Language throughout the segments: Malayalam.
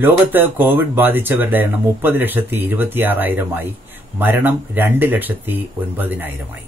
ലോകത്ത് കോവിഡ് ബാധിച്ചവരുടെ എണ്ണം മുപ്പത് ലക്ഷത്തി ഇരുപത്തിയാറായിരമായി മരണം രണ്ട് ലക്ഷത്തി ഒൻപതിനായിരമായി.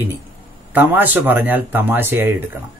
ഇനി തമാശ പറഞ്ഞാൽ തമാശയായി എടുക്കണം.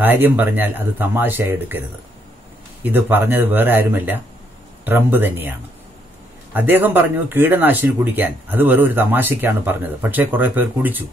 കാര്യം പറഞ്ഞാൽ അത് തമാശയായി എടുക്കരുത്. ഇത് പറഞ്ഞത് വേറെ ആരുമല്ല ട്രംപ് തന്നെയാണ്. അദ്ദേഹം പറഞ്ഞു കീടനാശിനി കുടിക്കാൻ. അത് വെറും ഒരു തമാശയ്ക്കാണ് പറഞ്ഞത്. പക്ഷേ കുറെ പേർ കുടിച്ചു.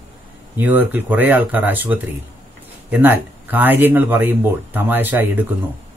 ന്യൂയോർക്കിൽ കുറെ ആൾക്കാർ ആശുപത്രിയിൽ. എന്നാൽ കാര്യങ്ങൾ പറയുമ്പോൾ തമാശ എടുക്കുന്നു.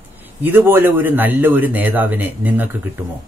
ഇതുപോലെ ഒരു നല്ല ഒരു നേതാവിനെ നിങ്ങൾക്ക് കിട്ടുമോ?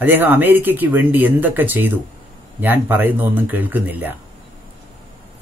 അദ്ദേഹം അമേരിക്കയ്ക്ക് വേണ്ടി എന്തൊക്കെ ചെയ്തു? ഞാൻ പറയുന്നൊന്നും കേൾക്കുന്നില്ല.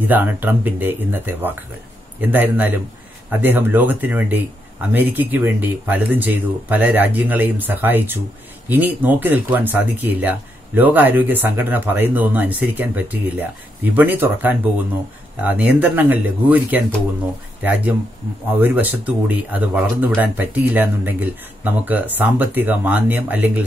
ഇതാണ് ട്രംപിന്റെ ഇന്നത്തെ വാക്കുകൾ. എന്തായിരുന്നാലും അദ്ദേഹം ലോകത്തിനു വേണ്ടി അമേരിക്കയ്ക്ക് വേണ്ടി പലതും ചെയ്തു പല രാജ്യങ്ങളെയും സഹായിച്ചു. ഇനി നോക്കി നിൽക്കുവാൻ സാധിക്കുകയില്ല. ലോകാരോഗ്യ സംഘടന പറയുന്നതൊന്നും അനുസരിക്കാൻ പറ്റുകയില്ല. വിപണി തുറക്കാൻ പോകുന്നു നിയന്ത്രണങ്ങൾ ലഘൂകരിക്കാൻ പോകുന്നു. രാജ്യം ഒരു വശത്തുകൂടി അത് വളർന്നുവിടാൻ പറ്റിയില്ല എന്നുണ്ടെങ്കിൽ നമുക്ക് സാമ്പത്തിക മാന്യം അല്ലെങ്കിൽ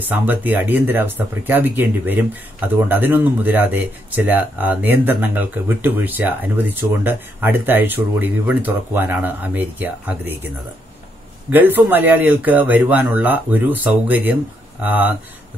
സാമ്പത്തിക അടിയന്തരാവസ്ഥ പ്രഖ്യാപിക്കേണ്ടി വരും. അതുകൊണ്ട് അതിനൊന്നും മുതിരാതെ ചില നിയന്ത്രണങ്ങൾക്ക് വിട്ടുവീഴ്ച അനുവദിച്ചുകൊണ്ട് അടുത്ത ആഴ്ചയോടുകൂടി വിപണി തുറക്കുവാനാണ് അമേരിക്ക ആഗ്രഹിക്കുന്നത്. ഗൾഫ് മലയാളികൾക്ക് വരുവാനുള്ള ഒരു സൌകര്യം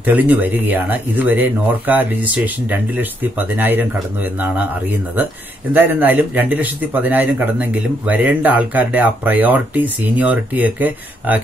തെളിഞ്ഞു വരികയാണ്. ഇതുവരെ നോർക്ക രജിസ്ട്രേഷൻ രണ്ട് ലക്ഷത്തി പതിനായിരം കടന്നു എന്നാണ് അറിയുന്നത്. എന്തായിരുന്നാലും രണ്ട് ലക്ഷത്തി പതിനായിരം കടന്നെങ്കിലും വരേണ്ട ആൾക്കാരുടെ ആ പ്രയോറിറ്റി സീനിയോറിറ്റിയൊക്കെ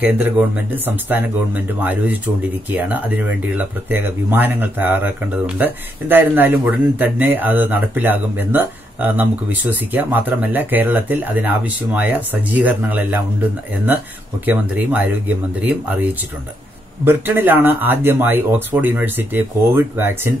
കേന്ദ്ര ഗവൺമെന്റും സംസ്ഥാന ഗവൺമെന്റും ആലോചിച്ചുകൊണ്ടിരിക്കുകയാണ്. അതിനുവേണ്ടിയുള്ള പ്രത്യേക വിമാനങ്ങൾ തയ്യാറാക്കേണ്ടതുണ്ട്. എന്തായിരുന്നാലും ഉടൻ തന്നെ അത് നടപ്പിലാകും എന്ന് നമുക്ക് വിശ്വസിക്കാം. മാത്രമല്ല കേരളത്തിൽ അതിനാവശ്യമായ സജ്ജീകരണങ്ങളെല്ലാം ഉണ്ട് എന്ന് മുഖ്യമന്ത്രിയും ആരോഗ്യമന്ത്രിയും അറിയിച്ചിട്ടുണ്ട്. ബ്രിട്ടനിലാണ് ആദ്യമായി Oxford university Covid vaccine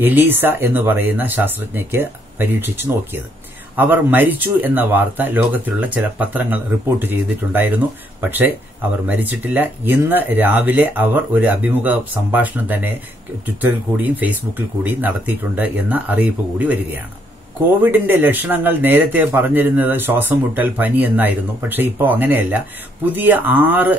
Elisa എന്ന് പറയുന്ന ശാസ്ത്രജ്ഞയ്ക്ക് പരീക്ഷിച്ചു നോക്കിയത്. അവർ മരിച്ചു എന്ന വാർത്ത ലോകത്തിലുള്ള ചില പത്രങ്ങൾ റിപ്പോർട്ട് ചെയ്തിട്ടുണ്ടായിരുന്നു. പക്ഷേ അവർ മരിച്ചിട്ടില്ല. ഇന്ന് രാവിലെ അവർ ഒരു അഭിമുഖ സംഭാഷണം തന്നെ ട്വിറ്ററിൽ കൂടിയും ഫേസ്ബുക്കിൽ കൂടിയും നടത്തിയിട്ടുണ്ട് എന്ന അറിയിപ്പ് കൂടി വരികയാണ്. കോവിഡിന്റെ ലക്ഷണങ്ങൾ നേരത്തെ പറഞ്ഞിരുന്നത് ശ്വാസം മുട്ടൽ പനി എന്നായിരുന്നു. പക്ഷേ ഇപ്പോൾ അങ്ങനെയല്ല. പുതിയ ആറ്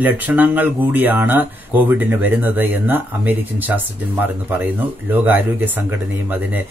ലക്ഷണങ്ങൾ കൂടിയാണ് കോവിഡിന് വരുന്നത് എന്ന് അമേരിക്കൻ ശാസ്ത്രജ്ഞന്മാർ എന്ന് പറയുന്നു. ലോകാരോഗ്യ സംഘടനയും അതിനെ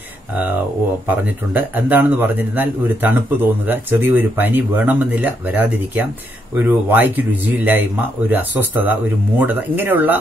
പറഞ്ഞിട്ടുണ്ട്. എന്താണെന്ന് പറഞ്ഞിരുന്നാൽ ഒരു തണുപ്പ് തോന്നുക ചെറിയൊരു പനി വേണമെന്നില്ല വരാതിരിക്കാം. ഒരു വായ്ക്ക് രുചിയില്ലായ്മ ഒരു അസ്വസ്ഥത ഒരു മൂഢത ഇങ്ങനെയുള്ള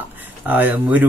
ഒരു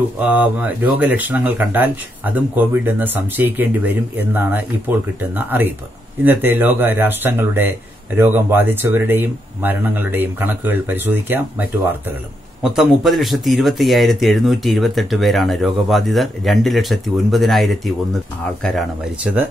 രോഗലക്ഷണങ്ങൾ കണ്ടാൽ അതും കോവിഡ് എന്ന് സംശയിക്കേണ്ടി വരും എന്നാണ് ഇപ്പോൾ കിട്ടുന്ന അറിയിപ്പ്. ഇന്നത്തെ ലോക രാഷ്ട്രങ്ങളുടെ രോഗം ബാധിച്ചവരുടെയും മരണങ്ങളുടെയും കണക്കുകൾ പരിശോധിക്കാം. മറ്റു വാർത്തകളും. മൊത്തം മുപ്പത് ലക്ഷത്തി ഇരുപത്തി അയ്യായിരത്തി എഴുന്നൂറ്റി ഇരുപത്തെട്ട് പേരാണ് രോഗബാധിതർ. രണ്ട് ലക്ഷത്തി ഒൻപതിനായിരത്തി ഒന്ന് ആൾക്കാരാണ് മരിച്ചത്.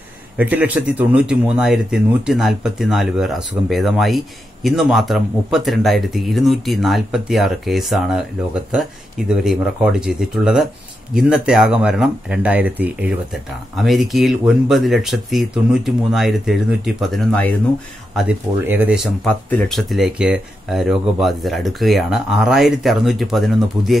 എട്ട് ലക്ഷത്തി തൊണ്ണൂറ്റി മൂന്നായിരത്തി നൂറ്റി നാൽപ്പത്തിനാല് പേർ അസുഖം ഭേദമായി. ഇന്ന് മാത്രം മുപ്പത്തിരണ്ടായിരത്തി ഇരുന്നൂറ്റി നാൽപ്പത്തിയാറ് കേസാണ് ലോകത്ത് ഇതുവരെയും റെക്കോർഡ് ചെയ്തിട്ടുള്ളത്. ഇന്നത്തെ ആകമരണം രണ്ടായിരത്തി എഴുപത്തെട്ടാണ്. അമേരിക്കയിൽ ഒൻപത് ലക്ഷത്തി തൊണ്ണൂറ്റി മൂന്നായിരത്തി എഴുന്നൂറ്റി പതിനൊന്നായിരുന്നു. അതിപ്പോൾ ഏകദേശം പത്ത് ലക്ഷത്തിലേക്ക് രോഗബാധിതർ അടുക്കുകയാണ്. ആറായിരത്തി അറുന്നൂറ്റി പതിനൊന്ന് പുതിയ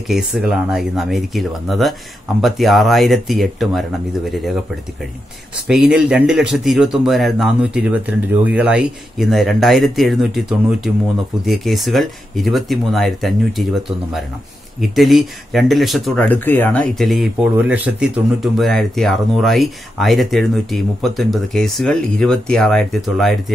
കേസുകളാണ് ഇന്ന് അമേരിക്കയിൽ വന്നത്. അമ്പത്തി ആറായിരത്തി എട്ട് മരണം ഇതുവരെ രേഖപ്പെടുത്തി കഴിഞ്ഞു. സ്പെയിനിൽ രണ്ട് ലക്ഷത്തി ഇരുപത്തി ഒമ്പതിനായിരത്തി നാനൂറ്റി ഇരുപത്തിരണ്ട് രോഗികളായി. ഇന്ന് രണ്ടായിരത്തി എഴുന്നൂറ്റി തൊണ്ണൂറ്റി മൂന്ന് പുതിയ കേസുകൾ ഇരുപത്തിമൂന്നായിരത്തി അഞ്ഞൂറ്റി ഇരുപത്തൊന്ന് മരണം. ഇറ്റലി രണ്ട് ലക്ഷത്തോട് അടുക്കുകയാണ്. ഇറ്റലി ഇപ്പോൾ ഒരു ലക്ഷത്തി തൊണ്ണൂറ്റൊമ്പതിനായിരത്തി അറുന്നൂറായി. ആയിരത്തി എഴുന്നൂറ്റി മുപ്പത്തൊൻപത് കേസുകൾ ഇരുപത്തിയാറായിരത്തി തൊള്ളായിരത്തി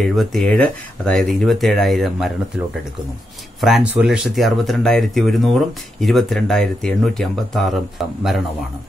എഴുപത്തിയേഴ് അതായത് ഇരുപത്തിയേഴായിരം മരണത്തിലോട്ടെടുക്കുന്നു ഫ്രാൻസ് ഒരു ലക്ഷത്തി അറുപത്തിരണ്ടായിരത്തി ഒരുന്നൂറും ഇരുപത്തിരണ്ടായിരത്തി എണ്ണൂറ്റി അമ്പത്തി ആറും മരണമാണ്.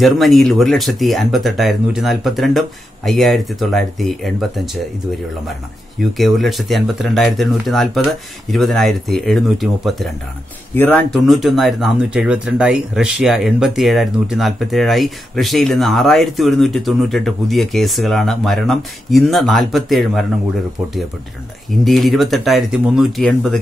ജർമ്മനിയിൽ ഒരു ലക്ഷത്തി അൻപത്തെട്ടായിരത്തി നൂറ്റി നാൽപ്പത്തിരണ്ടും അയ്യായിരത്തി തൊള്ളായിരത്തി എൺപത്തഞ്ച് ഇതുവരെയുള്ള മരണം. യു കെ ഒരു ലക്ഷത്തി അൻപത്തിരണ്ടായിരത്തി എണ്ണൂറ്റി നാൽപ്പത് ഇരുപതിനായിരത്തി എഴുന്നൂറ്റി മുപ്പത്തിരണ്ടാണ്. ഇറാൻ തൊണ്ണൂറ്റൊന്നായിരത്തി നാനൂറ്റി എഴുപത്തിരണ്ടായി റഷ്യ എൺപത്തിയേഴായിരത്തി നൂറ്റി നാൽപ്പത്തിയേഴായി റഷ്യയിൽ നിന്ന് ആറായിരത്തി ഒരുന്നൂറ്റി തൊണ്ണൂറ്റെട്ട് പുതിയ കേസുകളാണ് മരണം. ഇന്ന് നാൽപ്പത്തിയേഴ് മരണം കൂടി റിപ്പോർട്ട് ചെയ്യപ്പെട്ടിട്ടുണ്ട്. ഇന്ത്യയിൽ ഇരുപത്തെട്ടായിരത്തി മുന്നൂറ്റി എൺപത്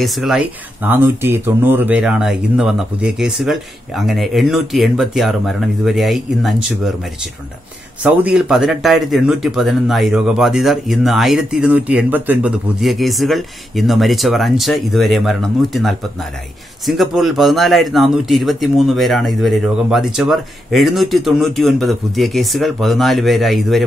കേസുകളായി നാനൂറ്റി തൊണ്ണൂറ് പേരാണ് ഇന്ന് വന്ന പുതിയ കേസുകൾ. അങ്ങനെ എണ്ണൂറ്റി എൺപത്തിയാറ് മരണം ഇതുവരെയായി. ഇന്ന് അഞ്ചു പേർ മരിച്ചിട്ടുണ്ട്. സൗദിയിൽ പതിനെട്ടായിരത്തി എണ്ണൂറ്റി പതിനൊന്നായി രോഗബാധിതർ ഇന്ന് ആയിരത്തി ഇരുന്നൂറ്റി എൺപത്തിയൊൻപത് പുതിയ കേസുകൾ ഇന്ന് മരിച്ചവർ അഞ്ച് ഇതുവരെ മരണം നൂറ്റി നാൽപ്പത്തിനാലായി സിംഗപ്പൂരിൽ പതിനാലായിരത്തി നാനൂറ്റി ഇരുപത്തിമൂന്ന് പേരാണ് ഇതുവരെ രോഗം ബാധിച്ചവർ എഴുന്നൂറ്റി തൊണ്ണൂറ്റിയൊൻപത് പുതിയ കേസുകൾ പതിനാല് പേരായി ഇതുവരെ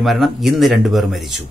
മരണം ഇന്ന് രണ്ടുപേർ മരിച്ചു.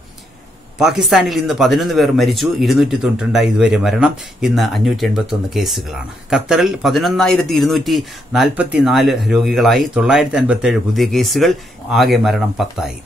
പാകിസ്ഥാനിൽ ഇന്ന് പതിനൊന്ന് പേർ മരിച്ചു ഇരുന്നൂറ്റി തൊണ്ണൂറ്റിരണ്ടായി ഇതുവരെ മരണം. ഇന്ന് അഞ്ഞൂറ്റി എൺപത്തൊന്ന് കേസുകളാണ്. ഖത്തറിൽ പതിനൊന്നായിരത്തി ഇരുന്നൂറ്റി നാൽപ്പത്തിനാല് രോഗികളായി തൊള്ളായിരത്തി അൻപത്തേഴ് പുതിയ കേസുകൾ ആകെ മരണം പത്തായി.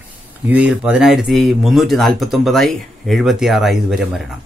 യു എയിൽ പതിനായിരത്തി മുന്നൂറ്റി നാൽപ്പത്തൊമ്പതായി എഴുപത്തിയാറായി ഇതുവരെ മരണം.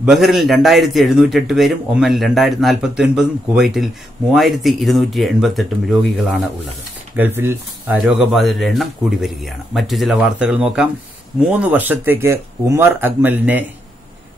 ബഹ്റിനിൽ രണ്ടായിരത്തി എഴുന്നൂറ്റെട്ട് പേരും ഒമ്മൻ രണ്ടായിരത്തി നാൽപ്പത്തി ഒൻപതും കുവൈറ്റിൽ മൂവായിരത്തി ഇരുന്നൂറ്റി എൺപത്തെട്ടും രോഗികളാണ് ഉള്ളത്. ഗൾഫിൽ രോഗബാധിതരുടെ എണ്ണം കൂടി വരികയാണ്. മറ്റു ചില വാർത്തകൾ നോക്കാം. മൂന്ന് വർഷത്തേക്ക് ഉമർ അക്മലിനെ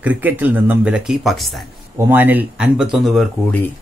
ക്രിക്കറ്റിൽ നിന്നും വിലക്കി പാകിസ്ഥാൻ. ഒമാനിൽ അൻപത്തൊന്ന് പേർ കൂടി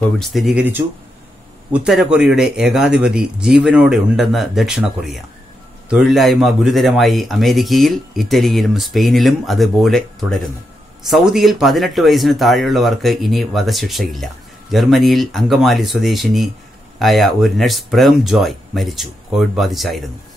കോവിഡ് സ്ഥിരീകരിച്ചു. ഉത്തര കൊറിയയുടെ ഏകാധിപതി ജീവനോടെ ഉണ്ടെന്ന് ദക്ഷിണ കൊറിയ. തൊഴിലില്ലായ്മ ഗുരുതരമായി അമേരിക്കയിൽ ഇറ്റലിയിലും സ്പെയിനിലും അതുപോലെ തുടരുന്നു. സൗദിയിൽ പതിനെട്ട് വയസ്സിന് താഴെയുള്ളവർക്ക് ഇനി വധശിക്ഷയില്ല. ജർമ്മനിയിൽ അങ്കമാലി സ്വദേശിനി ആയ ഒരു നഴ്സ് പ്രേം ജോയ് മരിച്ചു. കോവിഡ് ബാധിച്ചായിരുന്നു.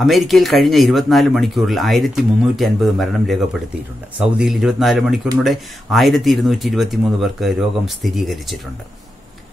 അമേരിക്കയിൽ കഴിഞ്ഞ ഇരുപത്തിനാല് മണിക്കൂറിൽ ആയിരത്തി മുന്നൂറ്റി അൻപത് മരണം രേഖപ്പെടുത്തിയിട്ടുണ്ട്. സൗദിയിൽ ഇരുപത്തിനാല് മണിക്കൂറിലൂടെ ആയിരത്തി ഇരുന്നൂറ്റി ഇരുപത്തിമൂന്ന് പേർക്ക് രോഗം സ്ഥിരീകരിച്ചിട്ടുണ്ട്.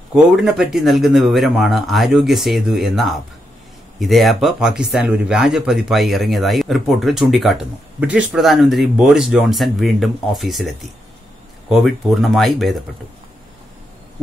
കോവിഡിനെ പറ്റി നൽകുന്ന വിവരമാണ് ആരോഗ്യ സേതു എന്ന ആപ്പ്. ഇതേ ആപ്പ് പാകിസ്ഥാനിൽ ഒരു വ്യാജ പതിപ്പായി ഇറങ്ങിയതായി റിപ്പോർട്ടുകൾ ചൂണ്ടിക്കാട്ടുന്നു. ബ്രിട്ടീഷ് പ്രധാനമന്ത്രി ബോറിസ് ജോൺസൺ വീണ്ടും ഓഫീസിലെത്തി. കോവിഡ് പൂർണമായി ഭേദപ്പെട്ടു.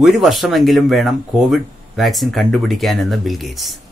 ഒരു വർഷമെങ്കിലും വേണം കോവിഡ് വാക്സിൻ കണ്ടുപിടിക്കാനെന്ന് ബിൽ ഗേറ്റ്സ്.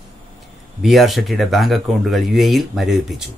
ബി ആർ ഷെട്ടിയുടെ ബാങ്ക് അക്കൌണ്ടുകൾ യു എയിൽ മരവിപ്പിച്ചു.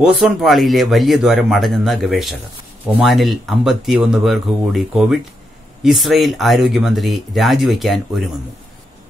ഓസോൺ പാളിയിലെ വലിയ ദ്വാരം അടഞ്ഞെന്ന് ഗവേഷകർ. ഒമാനിൽ അമ്പത്തിയൊന്ന് പേർക്ക് കൂടി കോവിഡ് ഇസ്രയേൽ ആരോഗ്യമന്ത്രി രാജിവയ്ക്കാൻ ഒരുങ്ങുന്നു.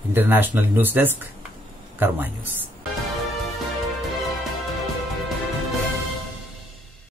International news desk Karma news.